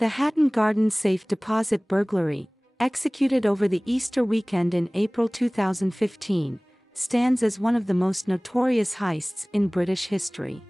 The Hatton Garden safe deposit burglary, executed over the Easter weekend in April 2015, stands as one of the most notorious heists in British history.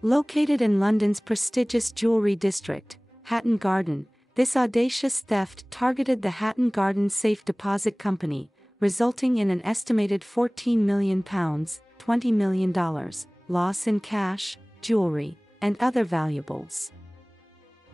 Located in London's prestigious jewellery district, Hatton Garden, this audacious theft targeted the Hatton Garden Safe Deposit Company, resulting in an estimated £14 million, $20 million, loss in cash, jewelry, and other valuables.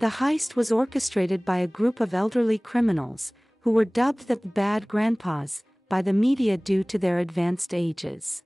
The heist was orchestrated by a group of elderly criminals, who were dubbed the Bad Grandpas by the media due to their advanced ages.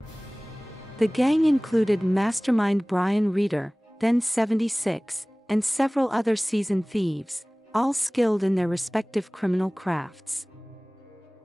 The gang included mastermind Brian Reader, then 76, and several other seasoned thieves, all skilled in their respective criminal crafts.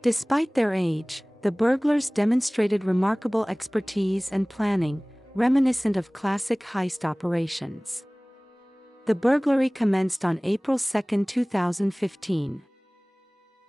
Despite their age, the burglars demonstrated remarkable expertise and planning, reminiscent of classic heist operations. The burglary commenced on April 2, 2015.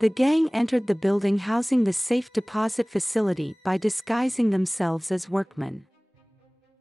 The gang entered the building housing the safe deposit facility by disguising themselves as workmen.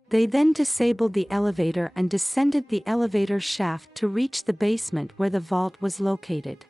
They then disabled the elevator and descended the elevator shaft to reach the basement where the vault was located.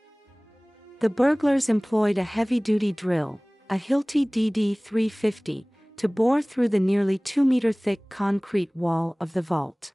The burglars employed a heavy-duty drill, a Hilti DD-350, to bore through the nearly 2-meter-thick concrete wall of the vault.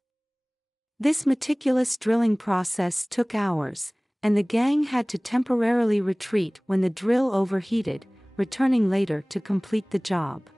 This meticulous drilling process took hours, and the gang had to temporarily retreat when the drill overheated, returning later to complete the job.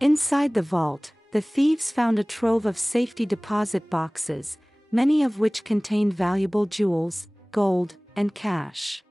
Inside the vault, the thieves found a trove of safety deposit boxes, many of which contained valuable jewels, gold, and cash.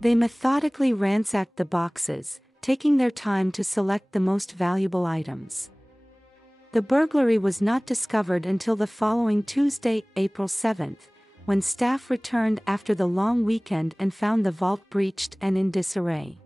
They methodically ransacked the boxes, taking their time to select the most valuable items. The burglary was not discovered until the following Tuesday, April 7, when staff returned after the long weekend and found the vault breached and in disarray.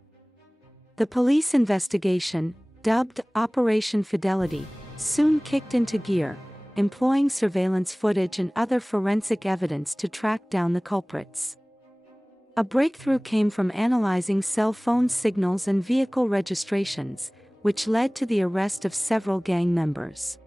The police investigation, dubbed Operation Fidelity, soon kicked into gear, employing surveillance footage and other forensic evidence to track down the culprits. A breakthrough came from analyzing cell phone signals and vehicle registrations, which led to the arrest of several gang members.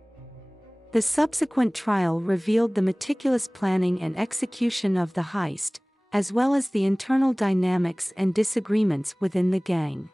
The subsequent trial revealed the meticulous planning and execution of the heist, as well as the internal dynamics and disagreements within the gang.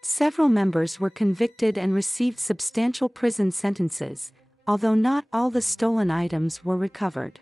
Several members were convicted and received substantial prison sentences, although not all the stolen items were recovered.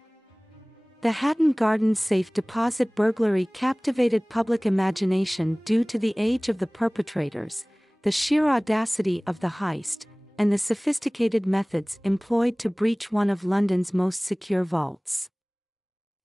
The Hatton Garden safe deposit burglary captivated public imagination due to the age of the perpetrators, the sheer audacity of the heist, and the sophisticated methods employed to breach one of London's most secure vaults.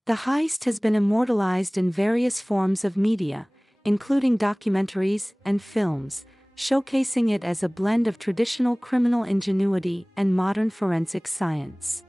The heist has been immortalized in various forms of media, including documentaries and films, showcasing it as a blend of traditional criminal ingenuity and modern forensic science.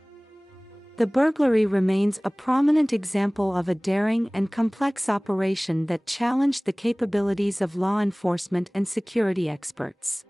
The burglary remains a prominent example of a daring and complex operation that challenged the capabilities of law enforcement and security experts.